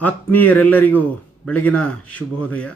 ಆತ್ಮೀಯರೆಲ್ಲರಿಗೂ ಬೆಳಗಿನ ಶುಭೋದಯ.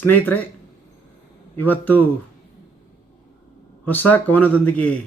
ಸ್ನೇಹಿತರೆ, ಇವತ್ತು ಹೊಸ ಕವನದೊಂದಿಗೆ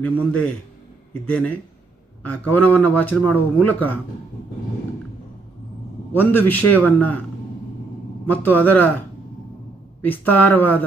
ನಿಮ್ಮ ಮುಂದೆ ಇದ್ದೇನೆ. ಆ ಕವನವನ್ನು ವಾಚನ ಮಾಡುವ ಮೂಲಕ ಒಂದು ವಿಷಯವನ್ನು ಮತ್ತು ಅದರ ವಿಸ್ತಾರವಾದ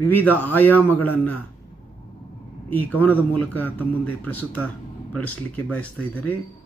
ವಿವಿಧ ಆಯಾಮಗಳನ್ನು ಈ ಕವನದ ಮೂಲಕ ತಮ್ಮ ಮುಂದೆ ಪ್ರಸ್ತುತ ಪಡಿಸಲಿಕ್ಕೆ ಬಯಸ್ತಾ ಇದ್ದಾರೆ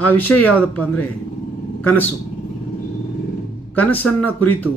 ಆ ವಿಷಯ ಯಾವುದಪ್ಪ ಅಂದರೆ ಕನಸು. ಕನಸನ್ನು ಕುರಿತು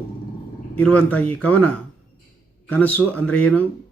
ಇರುವಂಥ ಈ ಕವನ, ಕನಸು ಅಂದರೆ ಏನು?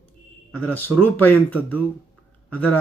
ಅದರ ಸ್ವರೂಪ ಎಂಥದ್ದು? ಅದರ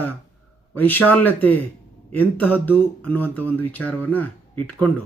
ವೈಶಾಲ್ಯತೆ ಎಂತಹದ್ದು ಅನ್ನುವಂಥ ಒಂದು ವಿಚಾರವನ್ನು ಇಟ್ಕೊಂಡು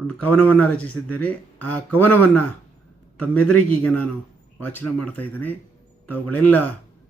ಒಂದು ಕವನವನ್ನು ರಚಿಸಿದ್ದೇನೆ. ಆ ಕವನವನ್ನು ಈಗ ನಾನು ವಾಚನ ಮಾಡ್ತಾ ಇದ್ದೇನೆ. ತಾವುಗಳೆಲ್ಲ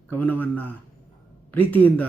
ಕವನವನ್ನು ಪ್ರೀತಿಯಿಂದ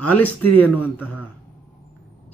ಆಲಿಸ್ತೀರಿ ಅನ್ನುವಂತಹ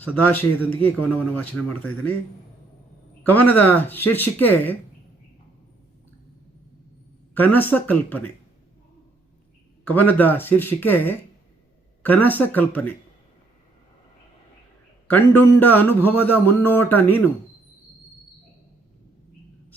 ಸದಾಶಯದೊಂದಿಗೆ ಕವನವನ್ನು ವಾಚನ ಮಾಡ್ತಾ ಇದ್ದೀನಿ. ಕವನದ ಶೀರ್ಷಿಕೆ, ಕನಸ ಕಲ್ಪನೆ. ಕವನದ ಶೀರ್ಷಿಕೆ, ಕನಸ ಕಲ್ಪನೆ. ಕಂಡುಂಡ ಅನುಭವದ ಮುನ್ನೋಟ ನೀನು.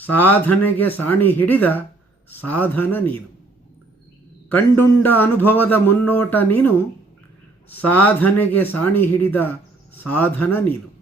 ಸಾಧನೆಗೆ ಸಾಣಿ ಹಿಡಿದ ಸಾಧನ ನೀನು. ಕಂಡುಂಡ ಅನುಭವದ ಮುನ್ನೋಟ ನೀನು. ಸಾಧನೆಗೆ ಸಾಣಿ ಹಿಡಿದ ಸಾಧನ ನೀನು.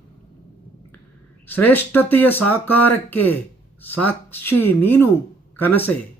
ಶ್ರೇಷ್ಠತೆಯ ಸಾಕಾರಕ್ಕೆ ಸಾಕ್ಷಿ ನೀನು ಕನಸೆ.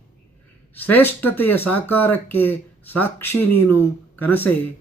ಶ್ರೇಷ್ಠತೆಯ ಸಾಕಾರಕ್ಕೆ ಸಾಕ್ಷಿ ನೀನು ಕನಸೆ.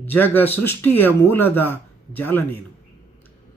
ಜಗ ಸೃಷ್ಟಿಯ ಮೂಲದ ಜಾಲ ನೀನು.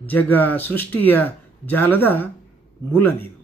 ಜಗ ಸೃಷ್ಟಿಯ ಜಾಲದ ಮೂಲ ನೀನು.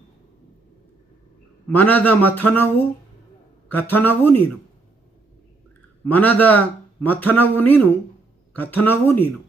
ಮನದ ಮಥನವು ಕಥನವೂ ನೀನು. ಮನದ ಮಥನವು ನೀನು, ಕಥನವೂ ನೀನು.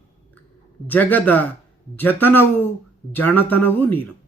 ಜಗದ ಜತನವು ಜಾಣತನವೂ ನೀನು.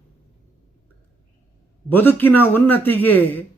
ಬದುಕಿನ ಉನ್ನತಿಗೆ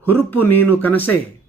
ಹುರುಪು ನೀನು ಕನಸೆ.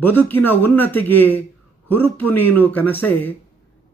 ಬದುಕಿನ ಉನ್ನತಿಗೆ ಹುರುಪು ನೀನು ಕನಸೆ.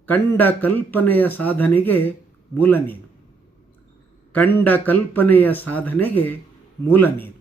ಕಂಡ ಕಲ್ಪನೆಯ ಸಾಧನೆಗೆ ಮೂಲ ನೀನು. ಕಂಡ ಕಲ್ಪನೆಯ ಸಾಧನೆಗೆ ಮೂಲ ನೀನು.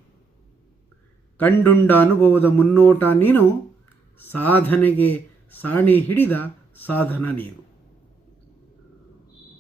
ಕಂಡುಂಡ ಅನುಭವದ ಮುನ್ನೋಟ ನೀನು. ಸಾಧನೆಗೆ ಸಾಣಿ ಹಿಡಿದ ಸಾಧನ ನೀನು.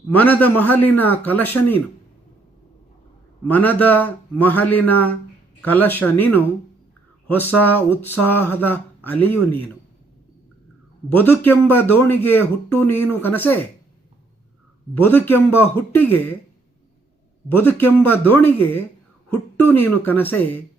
ಮನದ ಮಹಲಿನ ಕಲಶ ನೀನು. ಮನದ ಮಹಲಿನ ಕಲಶ ನೀನು, ಹೊಸ ಉತ್ಸಾಹದ ಅಲಿಯು ನೀನು. ಬದುಕೆಂಬ ದೋಣಿಗೆ ಹುಟ್ಟು ನೀನು ಕನಸೆ. ಬದುಕೆಂಬ ಹುಟ್ಟಿಗೆ, ಬದುಕೆಂಬ ದೋಣಿಗೆ ಹುಟ್ಟು ನೀನು ಕನಸೆ.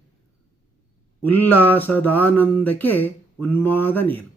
ಉಲ್ಲಾಸದಾನಂದಕ್ಕೆ ಉನ್ಮಾದ ನೀನು.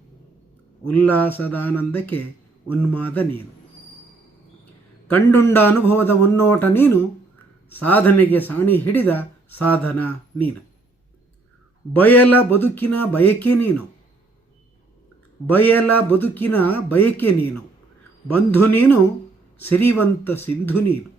ಉಲ್ಲಾಸದಾನಂದಕ್ಕೆ ಉನ್ಮಾದ ನೀನು. ಕಂಡುಂಡ ಅನುಭವದ ಮುನ್ನೋಟ ನೀನು, ಸಾಧನೆಗೆ ಸಾಣಿ ಹಿಡಿದ ಸಾಧನ ನೀನು. ಬಯಲ ಬದುಕಿನ ಬಯಕೆ ನೀನು. ಬಯಲ ಬದುಕಿನ ಬಯಕೆ ನೀನು. ಬಂಧು ನೀನು, ಸಿರಿವಂತ ಸಿಂಧು ನೀನು.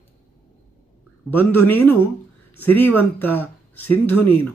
ಬಂಧು ನೀನು, ಸಿರಿವಂತ ಸಿಂಧು ನೀನು.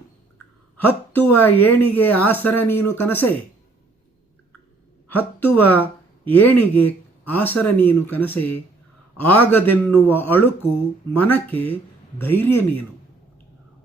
ಹತ್ತುವ ಏಣಿಗೆ ಆಸರ ನೀನು ಕನಸೆ. ಹತ್ತುವ ಏಣಿಗೆ ಆಸರ ನೀನು ಕನಸೆ. ಆಗದೆನ್ನುವ ಅಳುಕು ಮನಕ್ಕೆ ಧೈರ್ಯ ನೀನು.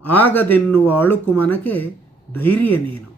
ಆಗದೆನ್ನುವ ಅಳುಕು ಮನಕ್ಕೆ ಧೈರ್ಯ ನೀನು.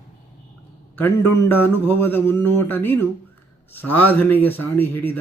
ಕಂಡುಂಡ ಅನುಭವದ ಮುನ್ನೋಟ ನೀನು, ಸಾಧನೆಗೆ ಸಾಣಿ ಹಿಡಿದ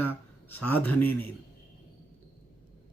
ಸಾಧನೆ ನೀನು.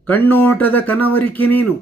ಕಣ್ಣೋಟದ ಕನವರಿಕೆ ನೀನು.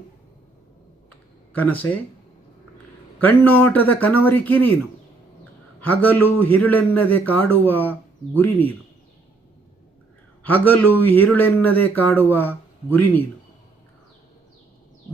ಕನಸೆ, ಕಣ್ಣೋಟದ ಕನವರಿಕೆ ನೀನು. ಹಗಲು, ಹಿರುಳೆನ್ನದೆ ಕಾಡುವ ಗುರಿ ನೀನು. ಹಗಲು ಹಿರುಳೆನ್ನದೆ ಕಾಡುವ ಗುರಿ ನೀನು.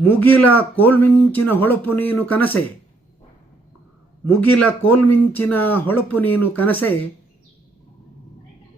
ಮುಗಿಲ ಕೋಲ್ಮಿಂಚಿನ ಹೊಳಪು ನೀನು ಕನಸೆ. ಮುಗಿಲ ಕೋಲ್ಮಿಂಚಿನ ಹೊಳಪು ನೀನು ಕನಸೆ.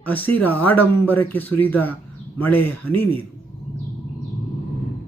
ಹಸಿರ ಆಡಂಬರಕ್ಕೆ ಸುರಿದ ಮಳೆ ಹನಿ ನೀನು.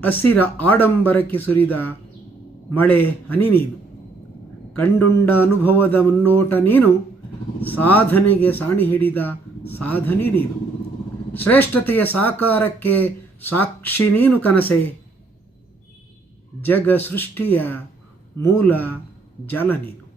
ಹಸಿರ ಆಡಂಬರಕ್ಕೆ ಸುರಿದ ಮಳೆ ಹನಿ ನೀನು. ಕಂಡುಂಡ ಅನುಭವದ ಮುನ್ನೋಟ ನೀನು. ಸಾಧನೆಗೆ ಸಾಣಿ ಹಿಡಿದ ಸಾಧನೆ ನೀನು. ಶ್ರೇಷ್ಠತೆಯ ಸಾಕಾರಕ್ಕೆ ಸಾಕ್ಷಿ ನೀನು ಕನಸೆ. ಜಗ ಸೃಷ್ಟಿಯ ಮೂಲ ಜಲ ನೀನು.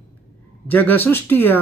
ಜಗ ಸೃಷ್ಟಿಯ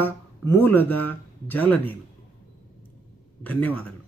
ಮೂಲದ ಜಲ ನೀನು. ಧನ್ಯವಾದಗಳು.